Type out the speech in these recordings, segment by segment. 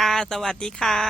ค่ะ สวัสดีค่ะ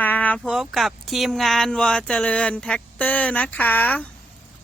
มาพบกับทีมงานวอเจริญแท็กเตอร์นะคะ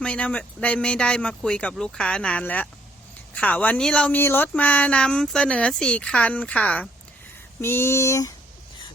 ไม่ได้ไม่ได้มาคุยกับลูกค้านานแล้ว ค่ะวันนี้เรามีรถมานำเสนอสี่คันค่ะ มี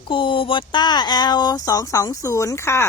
คูโบต้า L สองสองศูนย์ค่ะ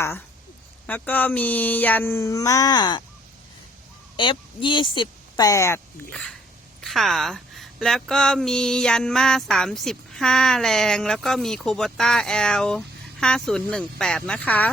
แล้วก็มียันมา F ยี่สิบแปดค่ะ แล้วก็มียันมาสามสิบห้าแรง แล้วก็มีคูโบต้า L ห้าศูนย์หนึ่งแปดนะคะ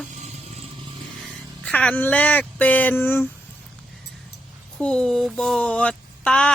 คันแรกเป็นคูโบต้า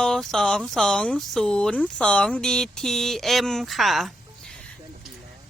L สองสองศูนย์สอง DTM ค่ะ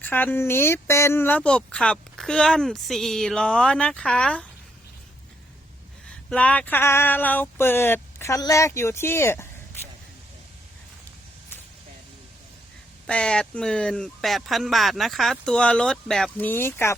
คันนี้เป็นระบบขับเคลื่อนสี่ล้อนะคะ ราคาเราเปิดคันแรกอยู่ที่ แปดหมื่นแปดพันบาทนะคะ ตัวรถแบบนี้กับ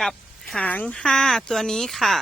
กับหางห้าตัวนี้ค่ะ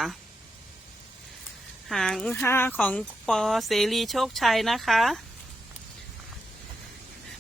หางห้าของปอเสรีโชคชัยนะคะ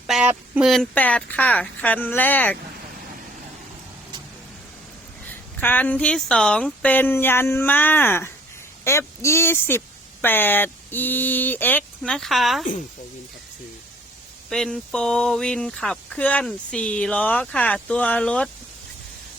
แปดหมื่นแปดค่ะ คันแรก คันที่สองเป็นยันมา F ยี่สิบ แปด EX นะคะ โฟวินกับซีเป็นโฟวินขับเคลื่อนสี่ล้อค่ะ ตัวรถ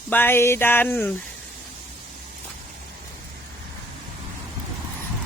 ใบดัน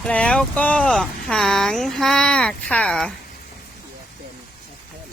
แล้วก็หางห้าค่ะ เกียร์เป็นชัตเทิล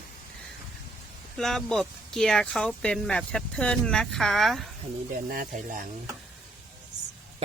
ระบบเกียร์เขาเป็นแบบชัตเทิลนะคะ อันนี้เดินหน้าถอยหลัง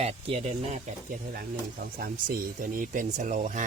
แปดเกียร์เดินหน้าแปดเกียร์ถอยหลังหนึ่งสองสามสี่ตัวนี้เป็นสโลไฮ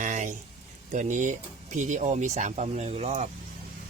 ตัวนี้ PTO มีสามปั๊มเร็วรอบ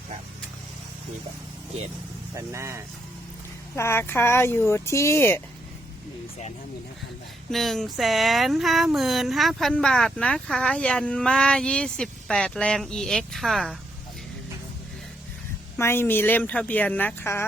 ครับมีแบบเกียร์ตันหน้า ราคาอยู่ที่หนึ่งแสนห้าหมื่นห้าพันบาทหนึ่งแสนห้าหมื่นห้าพันบาทนะคะ ยันมายี่สิบแปดแรง EX ค่ะ ไม่มีเล่มทะเบียนนะคะ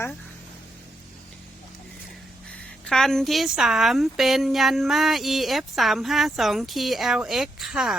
คันที่สามเป็นยันมา EF สามห้าสอง TLX ค่ะ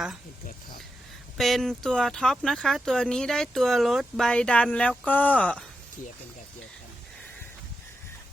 เป็นตัวท็อปเป็นตัวท็อปนะคะ ตัวนี้ได้ตัวรถใบดันแล้วก็เกียร์เป็นแบบเดียวกัน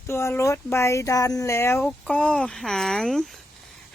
ตัวรถใบดันแล้วก็หาง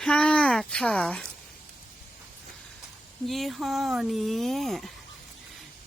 ห้าค่ะ ยี่ห้อนี้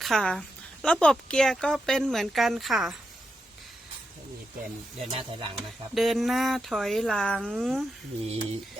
ค่ะ ระบบเกียร์ก็เป็นเหมือนกันค่ะ เป็นเดินหน้าถอยหลังนะครับ เดินหน้าถอยหลัง มี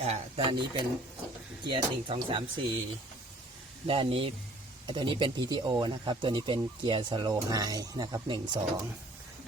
อ่าด้านนี้เป็นเกียร์หนึ่งสองสามสี่ด้านนี้อ่าตัวนี้เป็น PTO นะครับ ตัวนี้เป็นเกียร์สโลไฮนะครับหนึ่งสอง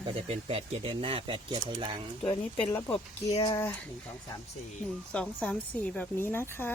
ก็จะเป็นแปดเกียร์เดินหน้าแปดเกียร์ถอยหลังตัวนี้เป็นระบบเกียร์หนึ่งสองสามสี่หนึ่งสองสามสี่แบบนี้นะคะ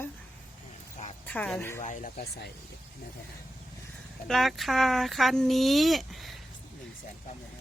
ฝากค่ะเกียร์นี้ไว้แล้วก็ใส่นะครับราคาคันนี้หนึ่งแสนเก้าหมื่น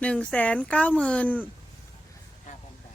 หนึ่งแสนเก้าหมื่น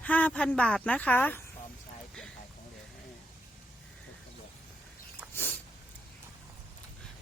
ห้าพันบาทนะคะ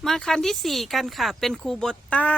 มาคันที่สี่กันค่ะ เป็นคูโบต้า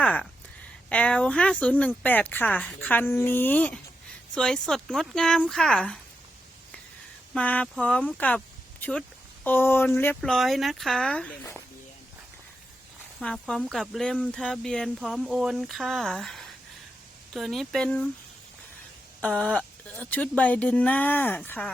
L ห้าศูนย์หนึ่งแปดค่ะ คันนี้สวยสดงดงามค่ะ มาพร้อมกับชุดโอนเรียบร้อยนะคะ มาพร้อมกับเล่มทะเบียนพร้อมโอนค่ะ ตัวนี้เป็นเอ่อชุดใบดินหน้าค่ะ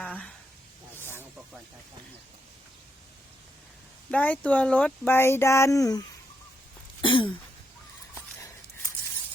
ได้ตัวรถใบดัน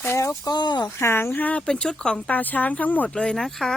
แล้วก็หางห้าเป็นชุดของตาช้างทั้งหมดเลยนะคะ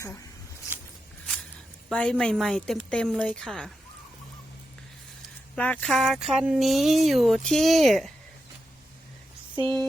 ค่ะใบใหม่ ๆ เต็ม ๆ เลยค่ะ ราคาคันนี้อยู่ที่สี่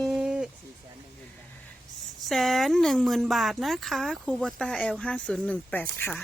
แสนหนึ่งหมื่นบาทนะคะ คูโบต้า L ห้าศูนย์หนึ่งแปดค่ะ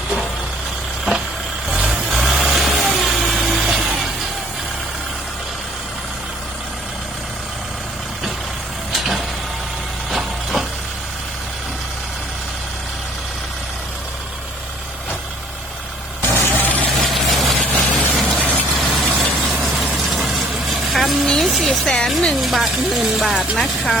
ำนี้สี่แสนหนึ่งบาทหนึ่งบาทนะคะ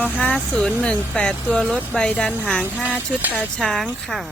L ห้าศูนย์หนึ่งแปดตัวรถใบดันหางห้าชุดตาช้างค่ะ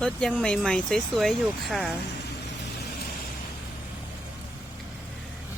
รถยังใหม่ ๆ สวย ๆ อยู่ค่ะ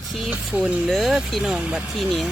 ขี้ฝุ่นเด้อพี่น้องบัดที่นี้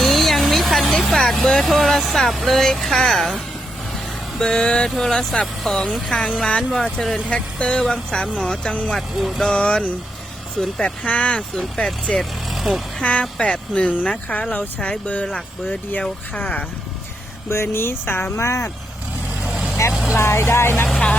นี้ยังไม่ทันได้ฝากเบ อร์โทรศัพท์เลยค่ะ เบอร์โทรศัพท์ของทางร้านวอเจริญแท็กเตอร์วังสามหมอจังหวัดอุดร 0850876581 นะคะ เราใช้เบอร์หลักเบอร์เดียวค่ะ เบอร์นี้สามารถแอดไลน์ได้นะคะ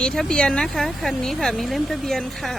มี ทะเบียนนะคะ คันนี้ค่ะมีเล่มทะเบียนค่ะ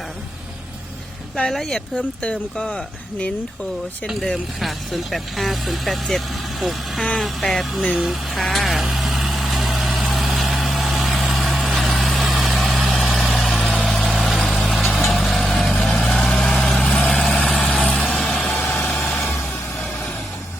รายละเอียดเพิ่มเติมก็เน้นโทรเช่นเดิมค่ะ 0850876581 ค่ะ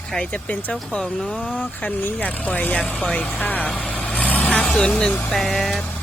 ใครจะเป็นเจ้าของเนาะคันนี้อยากปล่อยอยากปล่อยค่ะ 5018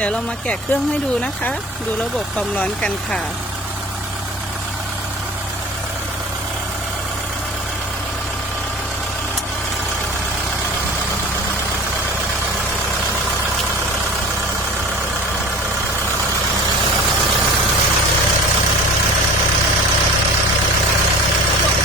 เดี๋ยวเรามาแกะเครื่องให้ดูนะคะ ดูระบบความร้อนกันค่ะ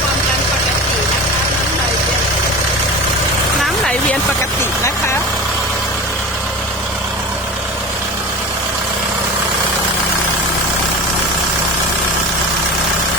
ความดันปกตินะคะ น้ำไหลเวียนปกตินะคะ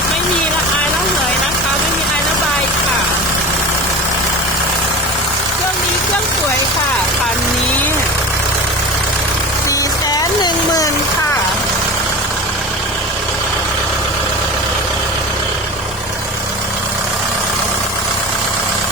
ไม่มีละอายละเหยนะคะ ไม่มีอายละบายค่ะ เครื่องนี้เครื่องสวยค่ะคันนี้สี่แสนหนึ่งหมื่นค่ะ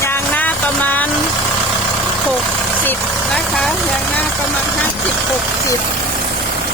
ยางหน้าประมาณหกสิบนะคะ ยางหน้าประมาณห้าสิบหกสิบ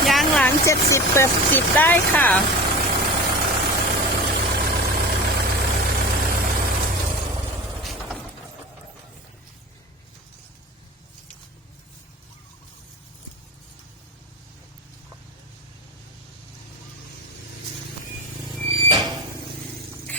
ยางหลังเจ็ดสิบแปดสิบได้ค่ะ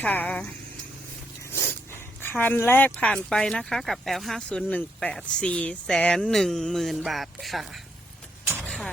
ค่ะ คันแรกผ่านไปนะคะกับ L 5 0 1 8 4แปดสี่แสนหนึ่งหมื่นบาทค่ะ ค่ะ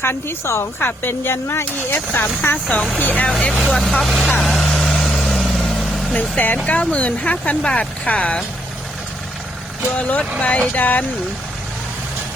คันที่สองค่ะ เป็นยันมา EF 3 5 2 PLX ตัวท็อปค่ะหนึ่งแสนเก้าหมื่นห้าพันบาทค่ะ ตัวรถใบดัน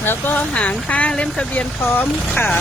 แล้วก็หางห้าเล่มทะเบียนพร้อมค่ะ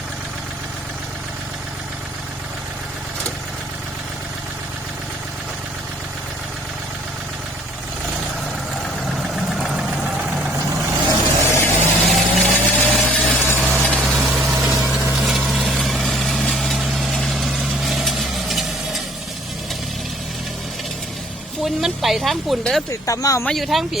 มันไปทางฝุ่นเด้อสิตาเมามาอยู่ทางผี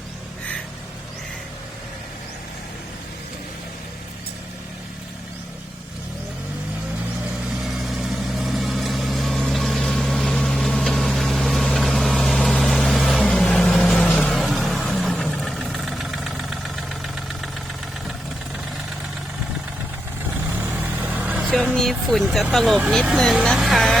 ช่วงนี้ฝุ่นจะตลบนิดนึงนะคะ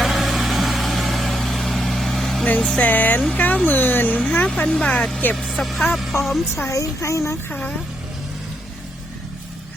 หนึ่งแสนเก้าหมื่นห้าพันบาทเก็บสภาพพร้อมใช้ให้นะคะ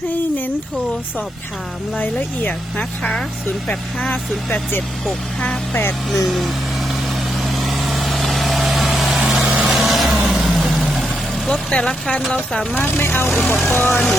ใให้เน้นโทรสอบถามรายละเอียดนะคะ 0850876581 รถแต่ละคันเราสามารถไม่เอาอุปกรณ์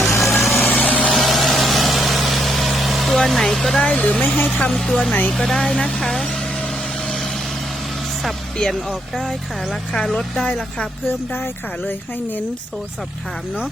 ตัวไหนก็ได้หรือไม่ให้ทำตัวไหนก็ได้นะคะ สับเปลี่ยนออกได้ค่ะ ราคาลดได้ราคาเพิ่มได้ค่ะเลยให้เน้นโซสอบถามเนาะ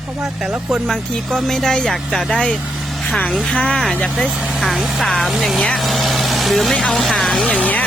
เพราะว่าแต่ละคนบางทีก็ไม่ได้อยากจะได้หางห้าอยากได้หางสามอย่างเงี้ย หรือไม่เอาหางอย่างเงี้ย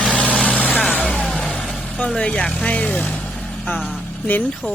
ค่ะ ก็เลยอยากให้เน้นโทร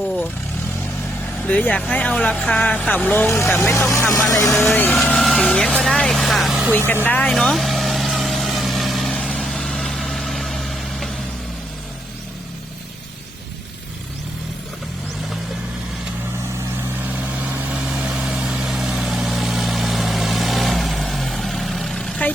หรืออยากให้เอาราคาต่ำลงแต่ไม่ต้องทำอะไรเลย อย่างเงี้ยก็ได้ค่ะ คุยกันได้เนาะ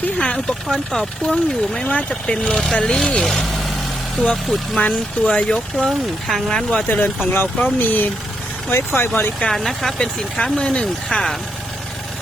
ที่หาอุปกรณ์ต่อพ่วงอยู่ไม่ว่าจะเป็นโรตารี่ ตัวขุดมันตัวยกล่องทางร้านวอเจริญของเราก็มีไว้คอยบริการนะคะ เป็นสินค้ามือหนึ่งค่ะ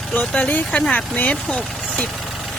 โรตารี่ขนาดเมตรหกสิบ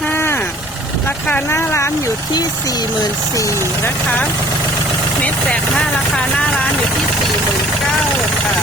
ห้าราคาหน้าร้านอยู่ที่สี่หมื่นสี่นะคะเมตรแปดห้าราคาหน้าร้านอยู่ที่สี่หมื่นเก้าค่ะ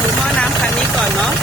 ดูหม้อน้ำคันนี้ก่อนเนาะ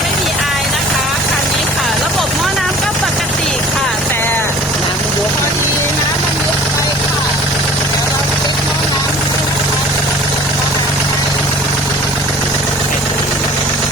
ไม่มีไอายนะคะ คันนี้ค่ะ ระบบหม้อน้ำก็ปกติค่ะ แต่ น้ำมันยก พอดีน้ำมันเยอะไปค่ะ เดี๋ยวเราเช็คหม้อน้ำดูนะคะ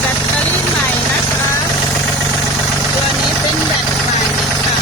แบตเตอรี่ใหม่นะคะ ตัวนี้เป็นแบตใหม่ค่ะ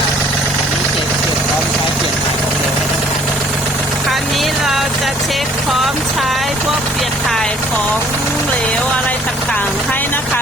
เจ็บเจ็บพร้อมใช้เปลี่ยนถ่ายของเร็วไม่ต้องการ คันนี้เราจะเช็คพร้อมใช้พวกเปลี่ยนถ่ายของเหลวอะไรต่างๆ ให้นะคะ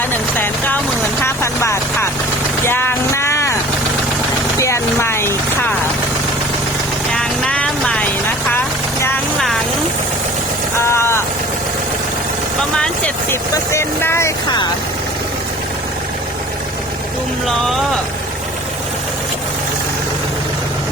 195,000 บาทค่ะ ยางหน้า เปลี่ยนใหม่ค่ะ ยางหน้าใหม่นะคะ ยางหลังเอ่อประมาณ 70%ได้ค่ะดุ มล้อ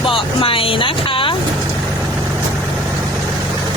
เบาะใหม่นะคะ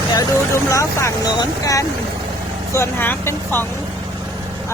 เดี๋ยวดูดุมล้อฝั่งโน้นกัน ส่วนหางเป็นของอ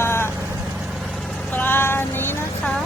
ปลานี้นะคะ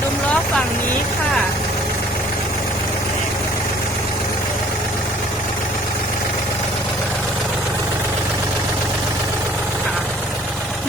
ดุมล้อฝั่งนี้ค่ะ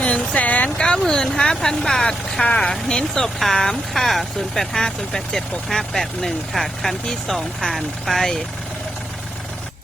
หนึ่งแสนเก้าหมื่นห้าพันบาทค่ะ เน้นสอบถามค่ะ0 8 5 0 8 7 6 5 8 1ค่ะคันที่สองผ่านไป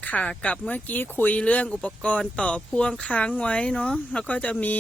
ค่ะกับเมื่อกี้คุยเรื่องอุปกรณ์ต่อพ่วงค้างไว้เนาะแล้วก็จะมี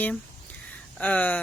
เอ่อ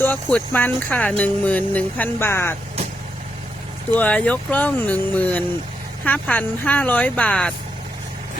ตัวขุดมันค่ะหนึ่งหมื่นหนึ่งพันบาท ตัวยกล่องหนึ่งหมื่นห้าพันห้าร้อยบาท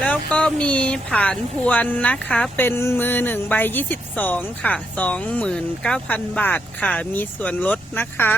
แล้วก็มีผานพวนนะคะ เป็นมือหนึ่งใบยี่สิบสองค่ะสองหมื่นเก้าพันบาทค่ะ มีส่วนลดนะคะ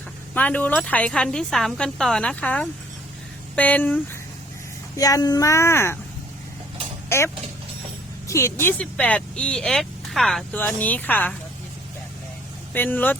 คะมาดูรถไถคันที่สามกันต่อนะคะ เป็นยันมา F ขีดยี่สิบแปด EX ค่ะ ตัวนี้ค่ะ เป็นรถ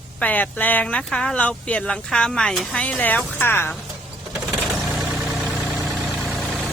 28แรงนะคะ เราเปลี่ยนหลังคาใหม่ให้แล้วค่ะ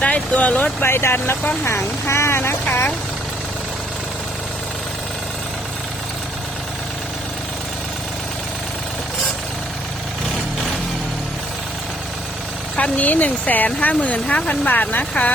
ได้ตัวรถใบดันแล้วก็หางห้านะคะ คันนี้155,000บาทนะคะ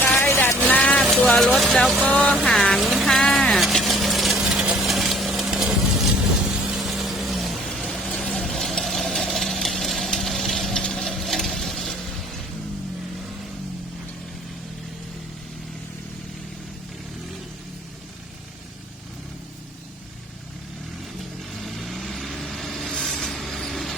ได้ดันหน้าตัวรถแล้วก็หาง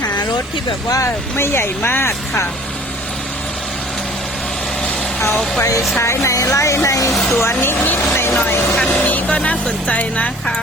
หารหารถที่แบบว่าไม่ใหญ่มากค่ะ เอาไปใช้ในไร่ในสวนนิดๆหน่อยๆคันนี้ก็น่าสนใจนะคะ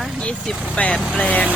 28 แรง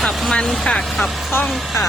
ขับมันค่ะ ขับคล่องค่ะ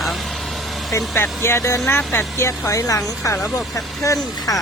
เป็นแปดเกียร์เดินหน้าแปดเกียร์ถอยหลังค่ะ ระบบแพทเทิร์นค่ะ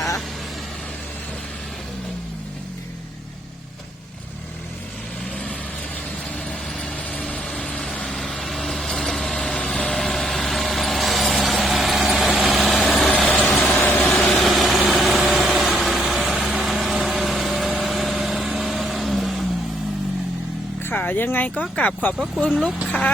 ยังไงก็กราบขอบพระคุณลูกค้า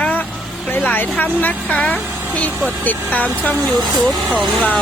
หลาย ๆ ท่านนะคะ ที่กดติดตามช่อง YouTube ของเรา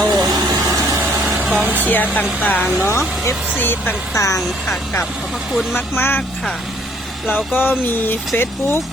กองเชียร์ต่าง ๆ เนาะ FC ต่าง ๆ ค่ะกับขอบพระคุณมาก ๆ ค่ะ เราก็มี Facebook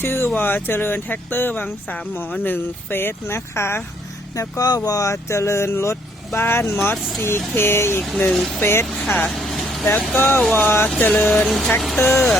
ชื่อวอเจริญแท็กเตอร์วังสามหมอหนึ่งเฟสนะคะ แล้วก็วอเจริญรถบ้านมอสซีเคอีกหนึ่งเฟสค่ะ แล้วก็วอเจริญแท็กเตอร์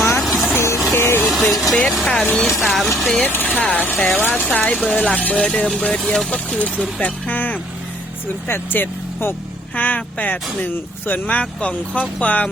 มอสซีเคอีกหนึ่งเฟสค่ะ มีสามเฟสค่ะ แต่ว่าซ้ายเบอร์หลักเบอร์เดิมเบอร์เดียวก็คือ 085 087 6581 ส่วนมากกล่องข้อความ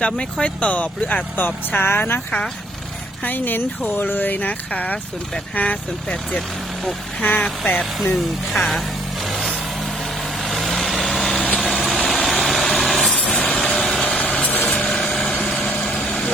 จะไม่ค่อยตอบหรืออาจตอบช้านะคะ ให้เน้นโทรเลยนะคะ 085 087 6581 ค่ะ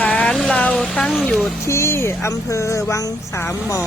ร้านเราตั้งอยู่ที่อำเภอวังสามหมอ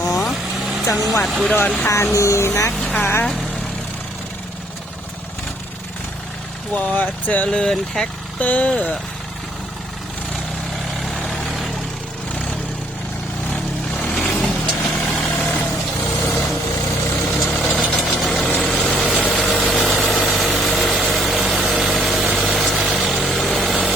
จังหวัดอุดรธานีนะคะวอเจริญแท็กเตอร์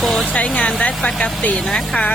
โฟใช้งานได้ปกตินะคะ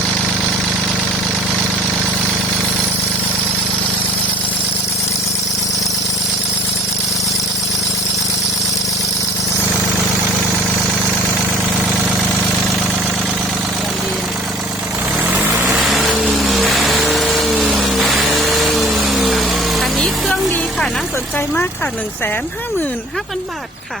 หนึ่งแสนห้าหมื่นห้าพันบาทค่ะ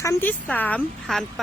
คันที่สามผ่านไป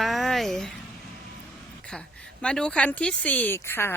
ค่ะ มาดูคันที่สี่ค่ะ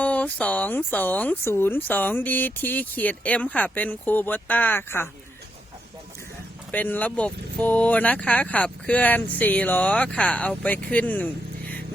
L สองสองศูนย์2 0 2 DT เขียด M ค่ะ เป็นคูโบต้าค่ะ เป็นระบบโฟนะคะ ขับเคลื่อนสี่ล้อค่ะ เอาไปขึ้น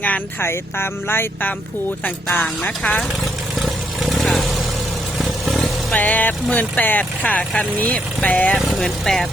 งานไถตามไร่ตามภูต่างๆนะคะค่ะ ดหมื่นแปดค่ะ คันนี้แปดหมื่นแปด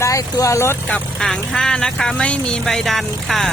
ได้ตัวรถกับหางห้านะคะ ไม่มีใบดันค่ะ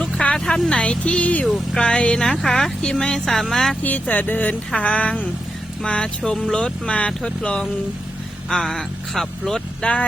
ลูกค้าท่านไหนที่อยู่ไกลนะคะ ที่ไม่สามารถที่จะเดินทางมาชมรถมาทดลองอขับรถได้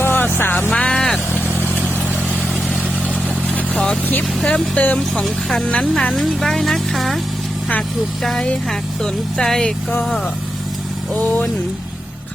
ก็สามารถ ขอคลิปเพิ่มเติมของคันนั้นๆได้นะคะ หากถูกใจหากสนใจก็โอน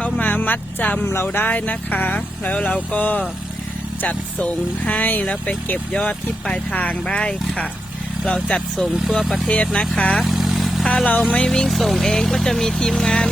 เข้ามามัดจำเราได้นะคะ แล้วเราก็จัดส่งให้แล้วไปเก็บยอดที่ปลายทางได้ค่ะ เราจัดส่งทั่วประเทศนะคะ ถ้าเราไม่วิ่งส่งเองก็จะมีทีมงาน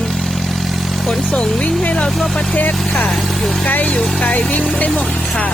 ขนส่งวิ่งให้เราทั่วประเทศค่ะ อยู่ใกล้อยู่ไกลวิ่งได้หมดค่ะ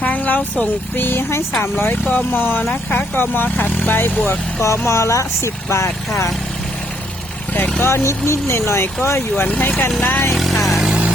ทางเรา ส่งฟรีให้ 300 กมนะคะ กมถัดไปบวกกมละ 10 บาทค่ะ แต่ก็นิดๆหน่อยๆก็หยวนให้กันได้ค่ะ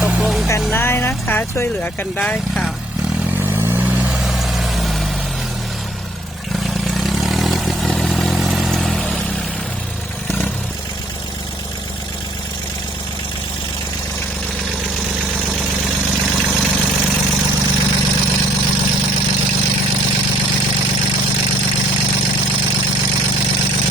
ตกลงกันได้นะคะ ช่วยเหลือกันได้ค่ะ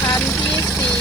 คันที่สี่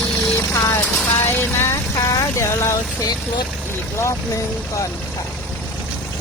ผ่านไปนะคะ เดี๋ยวเราเช็ครถอีกรอบนึงก่อนค่ะ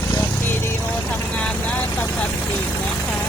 เดี๋ยวพีดีโอทำงานนะตำรับสีนะคะ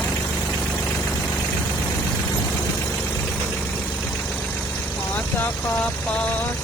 หอจกป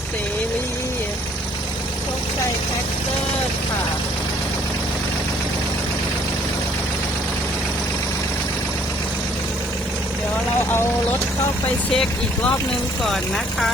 เสรีโชคชัย แท็กเตอร์ค่ะ เดี๋ยวเราเอารถเข้าไปเช็คอีกรอบนึงก่อนนะคะ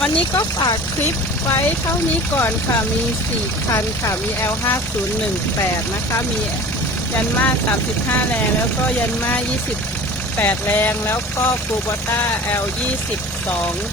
วันนี้ก็ฝากคลิปไว้เท่านี้ก่อนค่ะ มี 4 คันค่ะ มี L5018 นะคะ มียันมา35 แรง แล้วก็ยันมา 8 แรงแล้วก็กูบต้า L22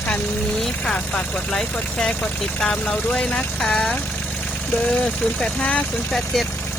คันนี้ค่ะ ฝากกดไลค์ กดแชร์ กดติดตามเราด้วยนะคะ เบอร์ 085 087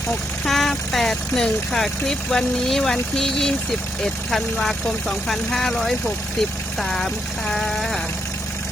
6581 ค่ะ คลิปวันนี้วันที่ 21 ธันวาคม 2563 ค่ะ